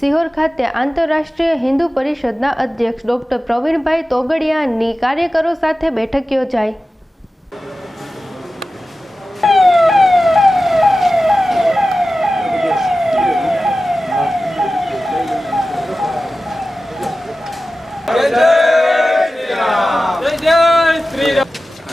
સિહોર ખાતે આંતરરાષ્ટ્રીય હિન્દુ પરિષદના અધ્યક્ષ ડોક્ટર પ્રવીણભાઈ તોગડિયાની કાર્યકરો સાથે બેઠક યોજાઈ.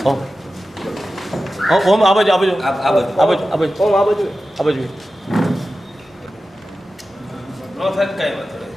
ઓમ ઓમ ઓમ આ બાજુ આ બાજુ. આ આ બાજુ આ બાજુ. ઓમ આ બાજુ. આ બાજુ. નો થાય તો કાંઈ વાંધો નહીં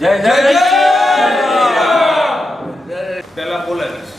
જય જય જય પહેલા બોલાવીશ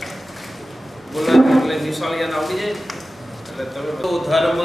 બોલાવી એટલે નિશાળિયાને આવડી જાય એટલે તમે હિન્દુ ધર્મ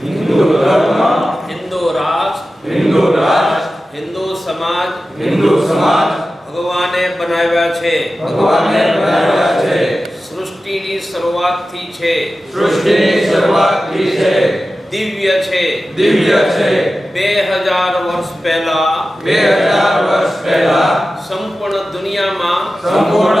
હિન્દુ ધર્મ હિન્દુ રાષ્ટ્ર હિન્દુ રાષ્ટ્ર હિન્દુ સમાજ હિન્દુ સમાજ ભગવાને બનાવ્યા છે. ભગવાને બનાવ્યા છે. સૃષ્ટિની શરૂઆતથી છે. સૃષ્ટિની શરૂઆતથી છે. દિવ્ય છે. દિવ્ય છે. બે હજાર વર્ષ પહેલા બે હજાર વર્ષ પહેલા સંપૂર્ણ દુનિયામાં સંપૂર્ણ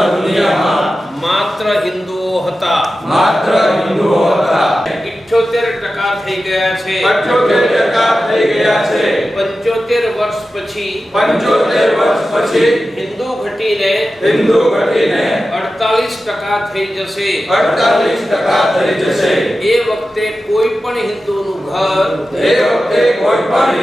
દુનિયામાં માત્ર હિન્દુઓ હતા. માત્ર હિન્દુઓ હતા. ઇઠ્યોતેર ટકા થઈ ગયા છે. અઠ્યોતેર ટકા થઈ ગયા છે. પંચોતેર વર્ષ પછી પંચોતેર વર્ષ પછી હિન્દુ ઘટીને હિન્દુ ઘટીને અડતાલીસ ટકા થઈ જશે. અડતાલીસ ટકા થઈ જશે. એ વખતે કોઈ પણ હિન્દુનું ઘર એ વખતે કોઈ પણ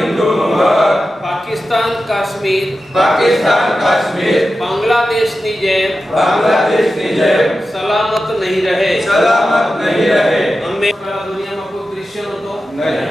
હિન્દુનું ઘર પાકિસ્તાન કાશ્મીર પાકિસ્તાન કાશ્મીર બાંગ્લાદેશની જેમ બાંગ્લાદેશની જેમ સલામત નહીં રહે. સલામત નહીં રહે. અમે આપણા દુનિયામાં કોઈ ક્રિશ્ચિયન હતો નહીં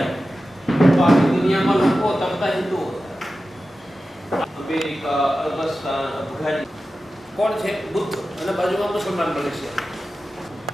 તો આખી દુનિયામાં લોકો તમતા હિન્દુ હતા અમેરિકા અફઘાનિસ્તાન અફઘાનિસ્તાન. કોણ છે? બુદ્ધ. અને બાજુમાં મુસલમાન મલેશિયા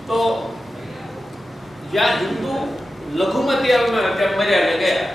તો જ્યાં હિન્દુ લઘુમતી ત્યાં મર્યા ને ગયા,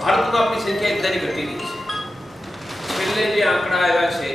ભારતમાં આપણી સંખ્યા એકદાની ઘટી રહી છે. છેલ્લે જે આંકડા આવ્યા છે,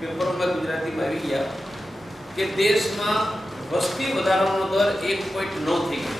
પેપરોમાં ગુજરાતીમાં આવી ગયા, કે દેશમાં વસ્તી વધારાનો દર એક પોઈન્ટ નવ થઈ ગયો.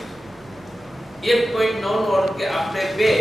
એક પોઈન્ટ નવ નો અર્થ કે આપણે બે,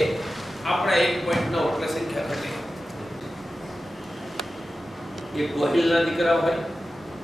આપણા એક પોઈન્ટ નવ એટલે સંખ્યા ઘટે એ ગોહિલના દીકરા હોય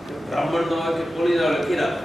કે બ્રાહ્મણનો હોય કે કોળીના લખી રાખે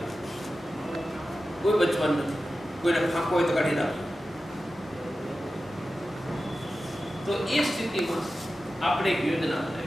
કોઈ બચવાનું નથી કોઈને ફાંકો હોય તો કાઢી નાખે તો એ સ્થિતિમાં આપણે એક યોજના બનાવી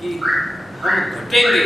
कि हम घटेंगे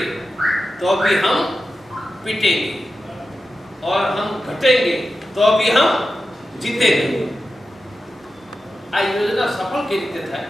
तो भी हम पिटेंगे और हम घटेंगे तो भी हम जीतेंगे આ યોજના સફળ કેવી રીતે થાય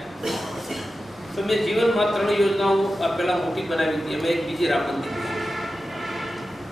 તો મેં જીવનમાં ત્રણ યોજનાઓ પહેલાં મોટી બનાવી હતી. અમે એક બીજી રામ દીધી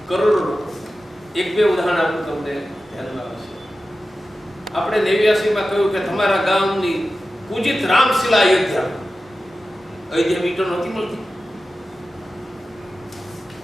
કરોડો એક બે ઉદાહરણ આપું તમને ધ્યાનમાં આવશે. આપણે નેવ્યાસીમાં કહ્યું કે તમારા ગામની પૂજિત રામશિલા અયોધ્યા. અયોધ્યા મીટર નહોતી મળતી.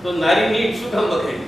તો નારીની શું કામ બગાડી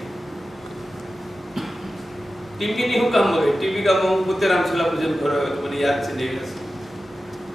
ટીવીની શું કામ બગાડી ટીવી ગામમાં હું પોતે રામશિલા પૂજન કરાવ્યો તો મને યાદ છે નેવ્યાસી.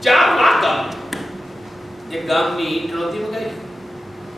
ચાર લાખ ગામ ગામની ઈંટ નહોતી મગાવી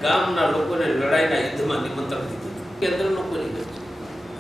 ગામના લોકોને લડાઈના યુદ્ધમાં નિમંત્રણ દીધું કેન્દ્ર લોકોની ગઈ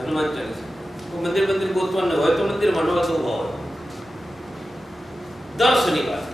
હનુમાન ચાલીસા. મંદિર મંદિર ગોતવાનું હોય તો મંદિરમાં નવા ઊભા હોય. દર શનિવાર.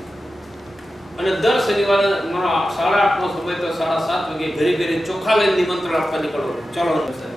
અને દર શનિવારે મારો સાડા આઠનો સમય તો સાડા સાત વાગે ઘરે ઘરે ચોખા લઈને નિમંત્રણ આપવા નીકળો ચલો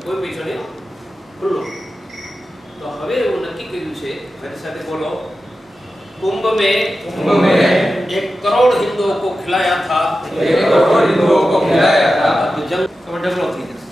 કોઈ પૈસા નહીં ખુલ્લો તો હવે એવું નક્કી કર્યું છે, મારી સાથે બોલો. कुंभ में कुंभ में एक करोड़ हिंदुओं को खिलाया था एक करोड़ हिंदुओं को खिलाया था अब जंग अब डेवलप થઈ જશે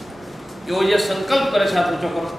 એવો જે સંકલ્પ કરે છે આપણો ચોક્કસ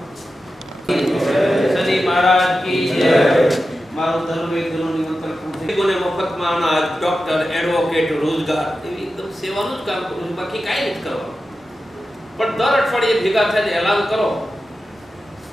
શનિ મહારાજ કી જય મારું ધર્મ એક ધર્મ નિમંત્રણ પૂરું થઈ ગયું. મફતમાં અનાજ ડોક્ટર એડવોકેટ રોજગાર એવી એકદમ સેવાનું જ કામ કરું છું બાકી કાંઈ નથી કરવાનું પણ દર અઠવાડિયે ભેગા થઈને એલાન કરો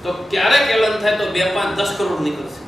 તો ક્યારેક એલાન થાય તો બે પાંચ દસ કરોડ નીકળશે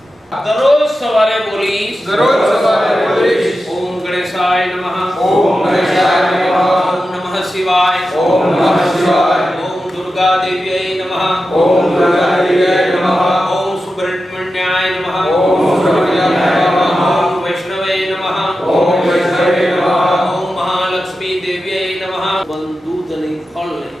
દરરોજ સવારે બોલીશ દરરોજ સવારે બોલીશ ઓમ ગણેશાય નમઃ. ઓમ ગણેશાય નમઃ. ઓમ નમઃ શિવાય. ઓમ નમઃ શિવાય. ઓમ દુર્ગા દેવ્યೈ નમઃ. ઓમ દુર્ગા દેવ્યાય નમઃ. ઓમ સુબ્રહ્મણ્યાય નમઃ. ઓમ સુબ્રહ્મણ્યાય નમઃ. ઓમ વૈષ્ણવે નમઃ. ઓમ વૈષ્ણવે નમઃ. ઓમ મહાલક્ષ્મી દેવ્યೈ નમઃ. બંદૂત નહીં ફળ નહીં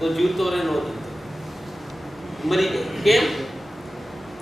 તો જીવતો રહે નો જીવતો. મરી ગયો. કેમ?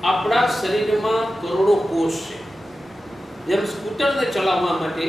આપણા શરીરમાં કરોડો કોષ છે. જેમ સ્કૂટરને ચલાવવા માટે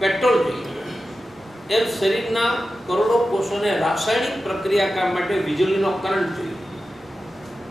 પેટ્રોલ જોઈએ, એમ શરીરના કરોડો કોષોને રાસાયણિક પ્રક્રિયા કામ માટે વીજળીનો કરંટ જોઈએ.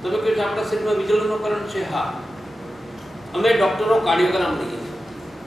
તમે કહો છો આપણા શરીરમાં વીજળીનો કરંટ છે? હા. અમે ડૉક્ટરો કાર્ડિયોગ્રામ લઈએ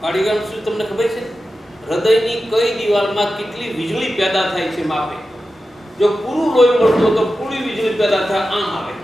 કાર્ડિયોગ્રામ શું તમને ખબર છે? હૃદયની કઈ દિવાલમાં કેટલી વીજળી પેદા થાય છે માપે? જો પૂરું લોહી મળતું તો પૂરી વીજળી પેદા થાય, આમ આવે.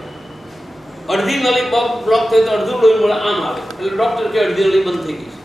અડધી નળી બ્લોક થઈ તો અડધું લોહી મળે આમ આવે. એટલે ડોક્ટર કે અડધી નળી બંધ થઈ ગઈ છે.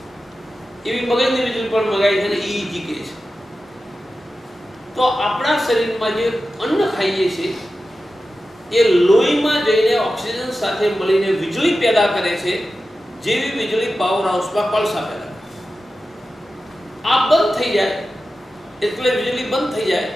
એવી મગજની વીજળી પણ મગાઈ છે ને EEG કે છે. તો આપણા શરીરમાં જે અન્ન ખાઈએ છીએ, એ લોહીમાં જઈને ઓક્સિજન સાથે મળીને વીજળી પેદા કરે છે, જેવી વીજળી પાવર હાઉસમાં કોલસા પેદા. આ બંધ થઈ જાય, એટલે વીજળી બંધ થઈ જાય,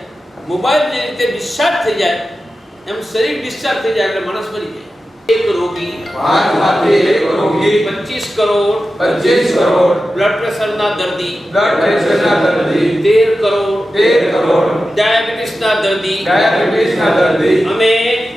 મોબાઈલ જે રીતે ડિસ્ચાર્જ થઈ જાય, એમ શરીર ડિસ્ચાર્જ થઈ જાય એટલે માણસ મરી જાય. એક રોગી પાંચમાંથી એક રોગી પચીસ કરોડ પચીસ કરોડ બ્લડ પ્રેશરના દર્દી બ્લડ પ્રેશરના દર્દી 13 કરોડ 13 કરોડ ડાયાબિટીસના દર્દી ડાયાબિટીસના દર્દી અમે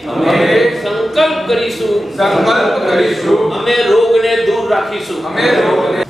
અમે સંકલ્પ કરીશું સંકલ્પ કરીશું અમે રોગને દૂર રાખીશું અમે રોગને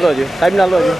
સાહેબ જો. સાહેબ ના જો.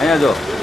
અહીંયા જો.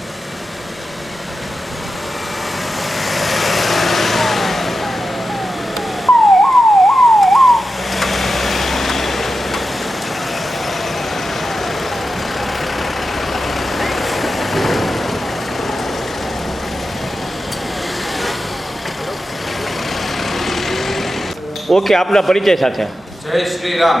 ઓકે, આપના પરિચય સાથે. જય શ્રી રામ.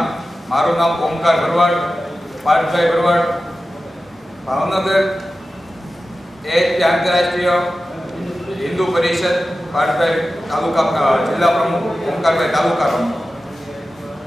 મારું નામ ઓમકાર ભરવાડ, પાર્થભાઈ ભરવાડ, ભાવનગર એક આંતરરાષ્ટ્રીય હિન્દુ પરિષદ, પાર્થભાઈ તાલુકા જિલ્લા પ્રમુખ, ઓમકારભાઈ તાલુકા પ્રમુખ.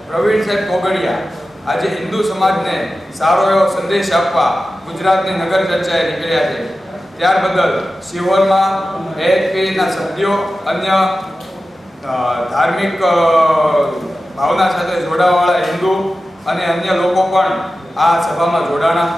પ્રવીણ સાહેબ કોગડિયા, આજે હિન્દુ સમાજને સારો એવો સંદેશ આપવા ગુજરાતની નગર ચર્ચાએ નીકળ્યા છે. ત્યાર બદલ સિહોરમાં એએચપીના સભ્યો, અન્ય ધાર્મિક ભાવના સાથે જોડાવાળા હિન્દુ અને અન્ય લોકો પણ આ સભામાં જોડાણા.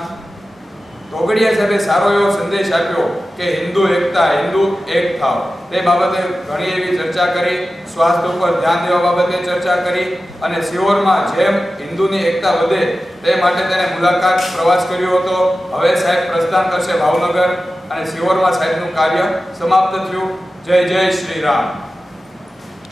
તોગડિયા સાહેબે સારો એવો સંદેશ આપ્યો કે હિન્દુ એકતા, હિન્દુ એક થાવ. તે બાબતે ઘણી એવી ચર્ચા કરી, સ્વાસ્થ્ય ઉપર ધ્યાન દેવા બાબતે ચર્ચા કરી અને સિહોરમાં જેમ હિન્દુની એકતા વધે તે માટે તેને મુલાકાત પ્રવાસ કર્યો હતો. હવે સાહેબ પ્રસ્થાન કરશે ભાવનગર અને સિહોરમાં સાહેબનું કાર્ય સમાપ્ત થયું. જય જય શ્રી રામ.